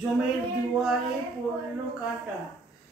জমের দুয়ারে পড়ল কাটা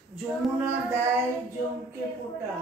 যমুনা দেয় জমকে ফোঁটা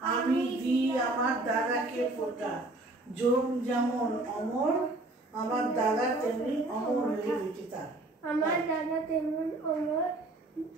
আমি দিই আমার দাদাকে ফোঁটা। জম যেমন অমর আমার দাদা তেমনি অমর হয়ে বেঁচে থাক। আমার দাদা তেমন অমর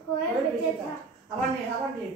হয়ে বেঁচে থাক। আবার নে আবার নে।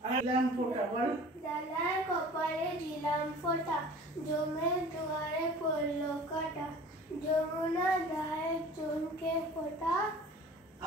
আইলাম ফোঁটা বল। দাদার কপালে দিলাম ফোঁটা জমের দুয়ারে পড়ল ফোঁটা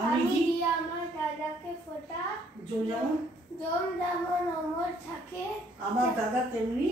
আমি আমার দাদাকে ফোঁটা। জম যেমন? জম যেমন অমর থাকে আমার দাদা তেমনি?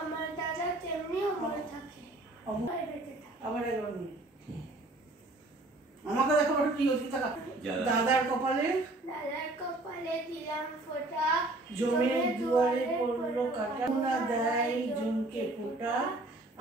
আমার দাদা তেমনি অমর থাকে। আবার একবার আমাকে দেখো ওটা কি হচ্ছে টাকা দাদার কপালে? দাদার কপালে দিলাম ফোঁটা। জমের দুয়ারে পড়ল কাটানা দেয় জমকে ফোঁটা।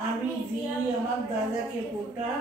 আমি দিই আমার দাদাকে ফোঁটা।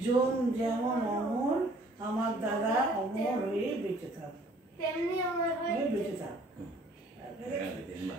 জম যেমন অমর আমার দাদা অমর হয়ে বেঁচে থাক। তেমনি অমর হয়ে হয়ে বেঁচে থাক।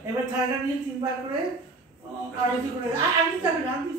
এবার থালাটা নিয়ে তিনবার করে আরতি করে আ- আর না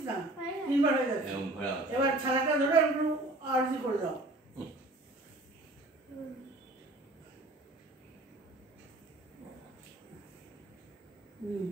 না। তিনবার হয়ে যাচ্ছে। এবার থালাটা ধরে একটু আরতি করে দাও।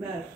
ব্যাস।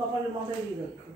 কপালের মাথায় দিয়ে রাখো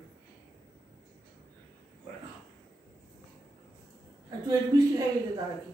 একটু একটু মিষ্টি খাইয়ে দিতে তারা কি।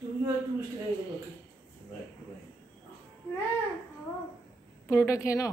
তুমিও একটু মিষ্টি খাইয়ে দেবো কি পুরোটা খেয়ে নাও।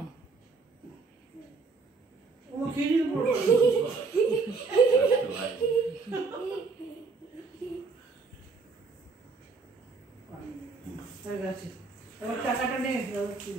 টাকাটা নে এবার কি?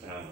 হ্যাঁ